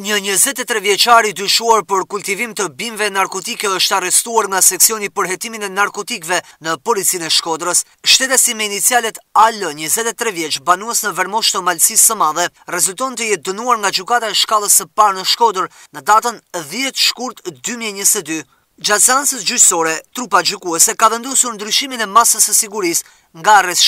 Një njëzet e tre vjeçar i dyshuar për kultivim të bimëve narkotike është arrestuar nga seksioni për hetimin e narkotikëve në Policinë e Shkodrës. Shtetasi me inicialet AL, njëzet e tre vjeç, banues në Vermosh të Malësisë së Madhe, rezulton të jetë dënuar nga Gjykata e Shkallës së Parë në Shkodër në datën dhjetë shkurt dy mijë e njëzet e dy. Gjatë seancës gjyqësore, trupa gjykuese ka vendosur ndryshimin e masës së sigurisë nga arrest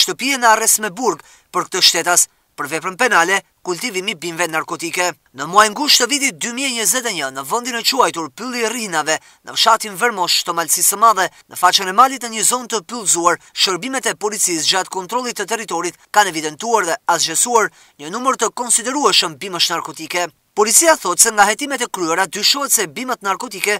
shtëpie në arrest me burg për këtë shtetas. për veprën penale Kultivim i bimëve narkotike. Në muajin gusht të vitit dy mijë e njëzet e një, në vendin e quajtur Pylli i Rrinave, në fshatin Vermosh të Malësisë së Madhe, në faqen e malit në një zonë të pyllëzuar, shërbimet e policisë gjatë kontrollit të territorit kanë evidentuar dhe asgjësuar një numër të konsiderueshëm bimësh narkotike. Policia thotë se nga hetimet e kryera dyshohet se bimët narkotike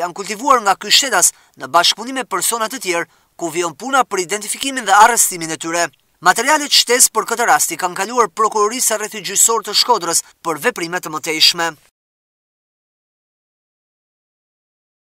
janë kultivuar nga ky shtetas në bashkëpunim me persona të tjerë, ku vijon puna për identifikimin dhe arrestimin e tyre. Materialet shtesë për këtë rast i kanë kaluar Prokurorisë së Rrethit Gjyqësor të Shkodrës për veprime të mëtejshme.